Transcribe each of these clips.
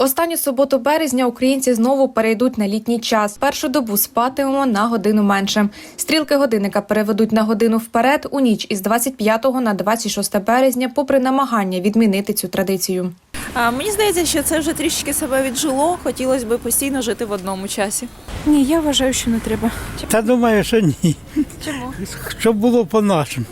Останню суботу березня українці знову перейдуть на літній час. Першу добу спатимемо на годину менше. Стрілки годинника переведуть на годину вперед у ніч із 25 на 26 березня, попри намагання відмінити цю традицію. Мені здається, що це вже трішки себе віджило. Хотілося б постійно жити в одному часі. Ні, я вважаю, що не треба. Та думаю, що ні. Чому? Щоб було по-нашому.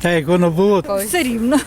Так як воно було. Все рівно.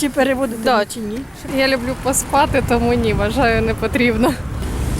Чи переводити? Да, чи ні? Я люблю поспати, тому ні, вважаю, не потрібно.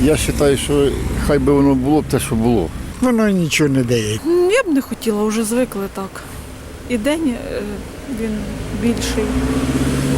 Я вважаю, що хай би воно було б те, що було. Воно нічого не дає. Я б не хотіла, вже звикли так. І день е, він більший.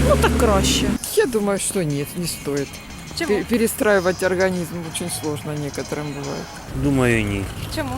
Ну так краще. Я думаю, что нет, не стоит. Чому? Пе- Перестраивать организм очень сложно некоторым бывает. Думаю, ні. Чому?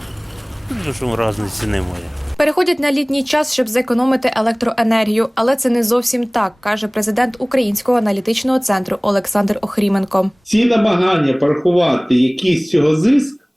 Тому що різниці немає. Переходять на літній час, щоб зекономити електроенергію, але це не зовсім так, каже президент Українського аналітичного центру Олександр Охріменко. ці намагання порахувати якийсь цього зиск,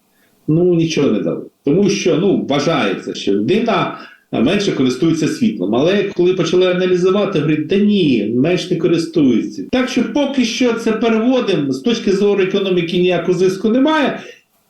ну нічого не дали. Тому що ну вважається, що людина менше користується світлом. Але коли почали аналізувати, говорять, да ні, менш не користується. Так що поки що це переводимо з точки зору економіки ніякого зиску немає,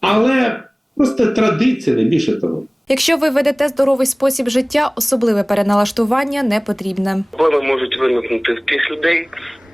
але просто традиція, не більше того. Якщо ви ведете здоровий спосіб життя, особливе переналаштування не потрібне. Проблеми можуть виникнути в тих людей,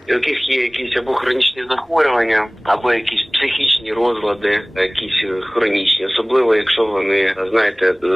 у яких є якісь або хронічні захворювання, або якісь психічні розлади, якісь е, хронічні, особливо якщо вони знаєте, е,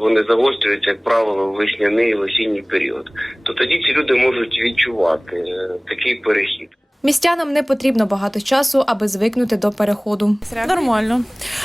вони загострюються, як правило, в весняний і осінній період. То тоді ці люди можуть відчувати е, такий перехід. Містянам не потрібно багато часу, аби звикнути до переходу. Нормально.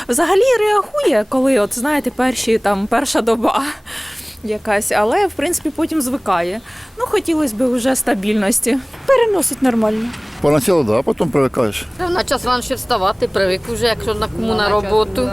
Взагалі реагує, коли, от знаєте, перші там перша доба якась, але в принципі потім звикає. Ну, хотілося б вже стабільності. Переносить нормально. Поначалу, да, а потім привикаєш. На час раніше вставати, привик вже, якщо на кому на роботу.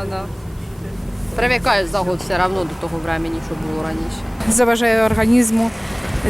Привикаєш за год все одно до того времени, що було раніше. Заважає організму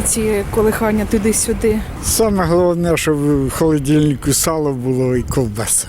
ці колихання туди-сюди. Саме головне, щоб в холодильнику сало було і ковбаса.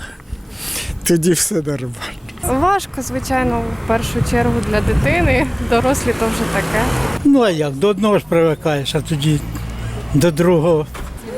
Тоді все нормально. Важко, звичайно, в першу чергу для дитини. Дорослі то вже таке. Ну а як? До одного ж привикаєш, а тоді до другого.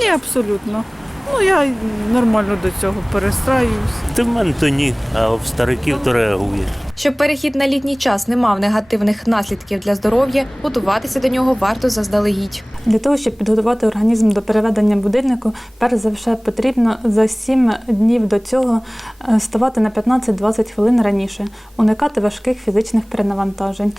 Ні, абсолютно. Ну я нормально до цього перестраюсь. Ти в мене то ні, а в стариків то реагує. Щоб перехід на літній час не мав негативних наслідків для здоров'я, готуватися до нього варто заздалегідь. Для того, щоб підготувати організм до переведення будильнику, перш за все потрібно за 7 днів до цього е, вставати на 15-20 хвилин раніше, уникати важких фізичних перенавантажень,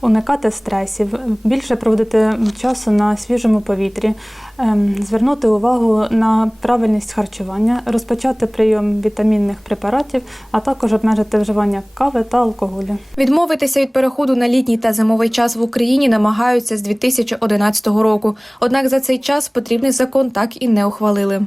уникати стресів, більше проводити часу на свіжому повітрі, ем, звернути увагу на правильність харчування, розпочати прийом вітамінних препаратів, а також обмежити вживання кави та алкоголю. Відмовитися від переходу на літній та зимовий час в Україні намагаються з 2011 року. Однак за цей час потрібний закон так і не ухвалили.